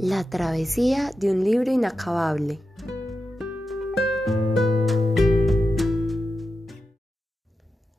La travesía de un libro inacabable.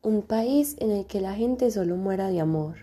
Un país en el que la gente solo muera de amor.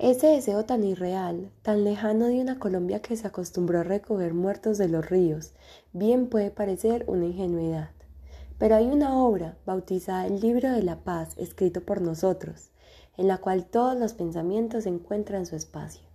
Ese deseo tan irreal, tan lejano de una Colombia que se acostumbró a recoger muertos de los ríos, bien puede parecer una ingenuidad. Pero hay una obra, bautizada el Libro de la Paz, escrito por nosotros, en la cual todos los pensamientos encuentran su espacio.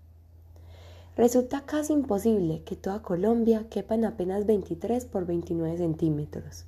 Resulta casi imposible que toda Colombia quepa en apenas 23 por 29 centímetros.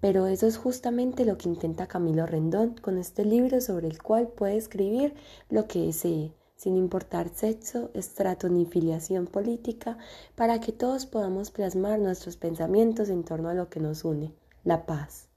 Pero eso es justamente lo que intenta Camilo Rendón con este libro sobre el cual puede escribir lo que desee, sin importar sexo, estrato ni filiación política, para que todos podamos plasmar nuestros pensamientos en torno a lo que nos une, la paz.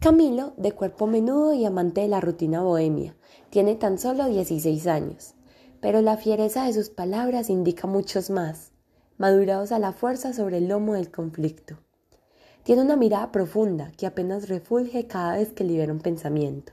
Camilo, de cuerpo menudo y amante de la rutina bohemia, tiene tan solo 16 años pero la fiereza de sus palabras indica muchos más, madurados a la fuerza sobre el lomo del conflicto. Tiene una mirada profunda que apenas refulge cada vez que libera un pensamiento.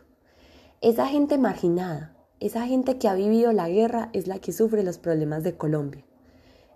Esa gente marginada, esa gente que ha vivido la guerra es la que sufre los problemas de Colombia.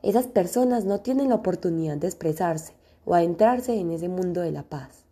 Esas personas no tienen la oportunidad de expresarse o adentrarse en ese mundo de la paz.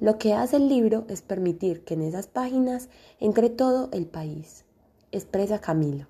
Lo que hace el libro es permitir que en esas páginas entre todo el país, expresa Camilo.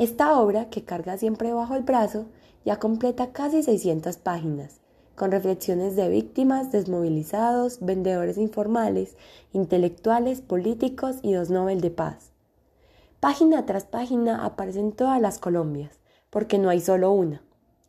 Esta obra, que carga siempre bajo el brazo, ya completa casi 600 páginas, con reflexiones de víctimas, desmovilizados, vendedores informales, intelectuales, políticos y dos Nobel de paz. Página tras página aparecen todas las Colombias, porque no hay solo una.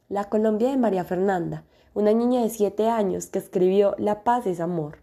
La Colombia de María Fernanda, una niña de siete años que escribió La paz es amor,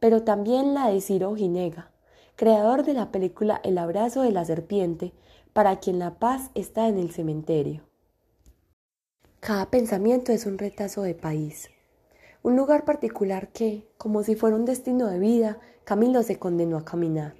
pero también la de Ciro Ginega, creador de la película El abrazo de la serpiente, para quien la paz está en el cementerio. Cada pensamiento es un retazo de país, un lugar particular que, como si fuera un destino de vida, Camilo se condenó a caminar.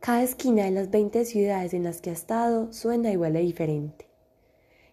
Cada esquina de las veinte ciudades en las que ha estado suena y huele diferente.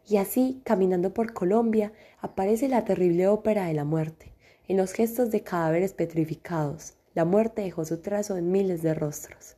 Y así, caminando por Colombia, aparece la terrible ópera de la muerte, en los gestos de cadáveres petrificados. La muerte dejó su trazo en miles de rostros.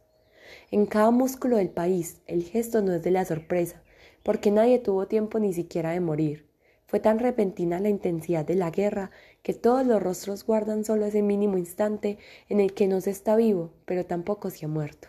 En cada músculo del país el gesto no es de la sorpresa, porque nadie tuvo tiempo ni siquiera de morir. Fue tan repentina la intensidad de la guerra que todos los rostros guardan solo ese mínimo instante en el que no se está vivo, pero tampoco se ha muerto.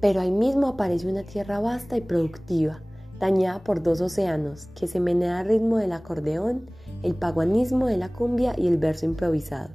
Pero ahí mismo aparece una tierra vasta y productiva, dañada por dos océanos, que se menea al ritmo del acordeón, el paguanismo de la cumbia y el verso improvisado.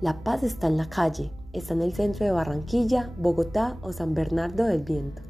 La paz está en la calle, está en el centro de Barranquilla, Bogotá o San Bernardo del Viento.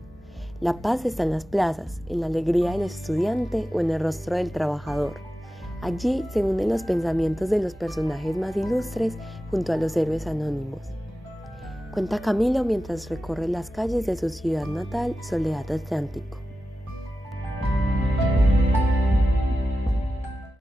La paz está en las plazas, en la alegría del estudiante o en el rostro del trabajador. Allí se unen los pensamientos de los personajes más ilustres junto a los héroes anónimos. Cuenta Camilo mientras recorre las calles de su ciudad natal, Soledad Atlántico.